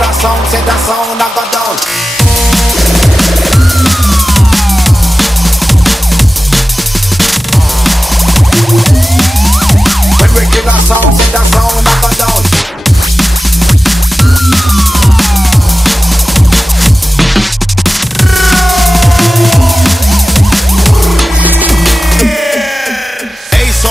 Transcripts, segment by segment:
A sound, say the sound and go down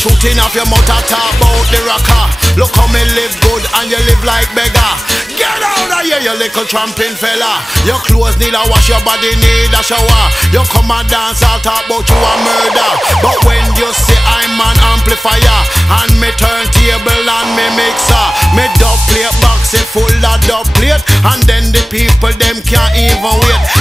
Shooting off your mouth and about the rocker. Look how me live good and you live like beggar. Get out of here, you little tramping fella. Your clothes need a wash, your body need a shower. You come and dance, I'll talk about you a murder. But when you say I'm an amplifier And me turntable and me mixer Me dub plate box it full of dub plate. And then the people them can't even wait.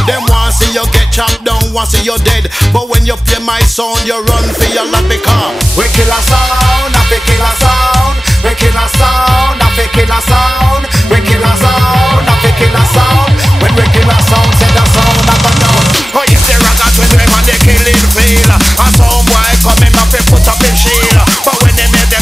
Them want see you get chopped down, want see you dead. But when you play my sound, you run for your life because We kill a sound, and we kill a sound We kill a sound, and we kill a sound We kill a sound, and we kill a sound. When we kill a sound, say the sound up and down. Oh yes, the rockers when them and they killing feel And some boy coming up and put up in shield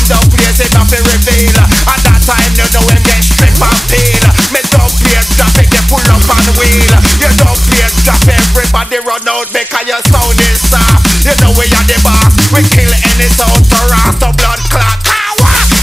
Dub plate, it have to reveal At that time, you know when they strip and peel Me dub plate drop it, they pull up on wheel You dub plate drop everybody run out because your sound is soft You know we are the boss, we kill any sound to rust the blood clot!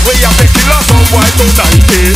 We have to kill us some boy tonight, eh.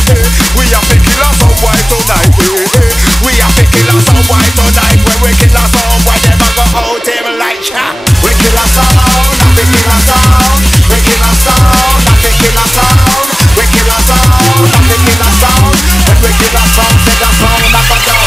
We have to kill us some boy tonight, eh. We have to kill us some boy tonight When we kill us some boy, them a go out like cha We kill a sound, and we kill a sound. We kill a sound, and we kill a sound. We kill a sound, and we kill a sound. When we kill a sound, say the sound and go down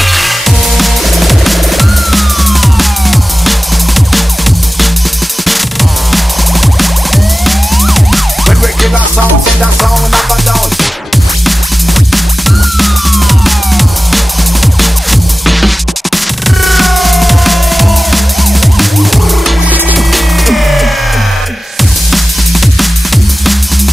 pegação, sem dação, na down.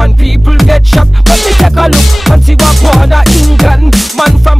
one people get shot. But they take a look and see what corner England Man from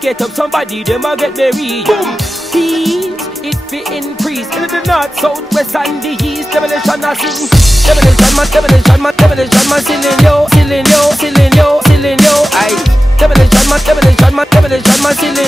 Get up, somebody them a get buried. Boom. Heat it be increased In the north, south, west, and the east, demolition a sin. Demolition man, demolition man, demolition man, sinning yo, sinning yo, sinning yo, sinning yo. Aye. Demolition man, demolition man, demolition man, sinning.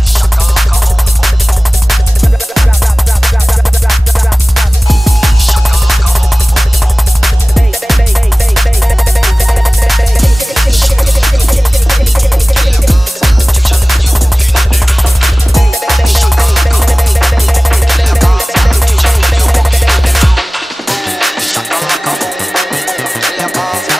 The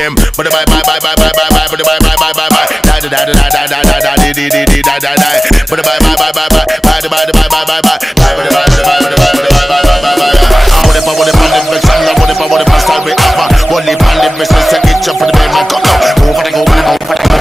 Them. But the bye bye bye bye bye bye bye. But the bye bye bye bye bye. Da da da da da da da da di di di di da da da. But the bye bye bye bye bye. Bye the bye the bye bye bye bye. Bye the bye the bye the bye the bye bye bye bye bye. I want it for what it the best and I want it for what it for style we have. What it for the best and say it jump for the man man come now. Go for the go for the go for the go.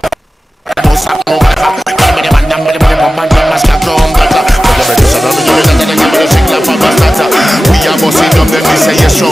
Don't stop no matter. But the man man the man man man man stop no. But the better so the better the better the signal for the starter. We are bossing up them we say yes show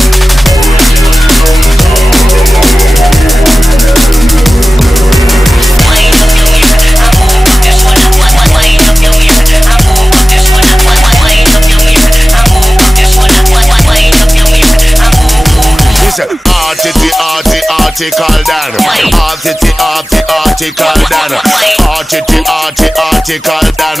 article done. Article, article, article done. Article, article, article done.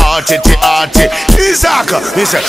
Article, article. Isaac, he said.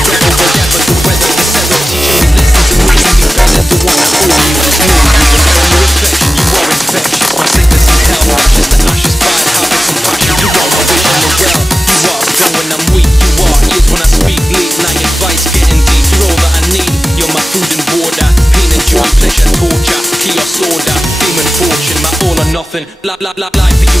nothing. blah blah, lie, lie for you.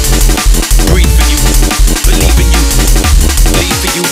Breathe for you. Believe in you. Leave for you.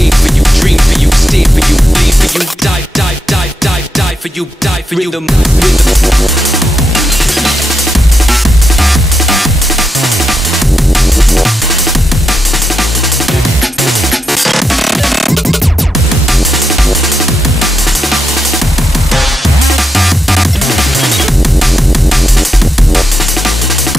Eat for you. Dream for you. Stay for you. Leave for you. Die, die, die, die, die for you. Die for you. The Rhythm.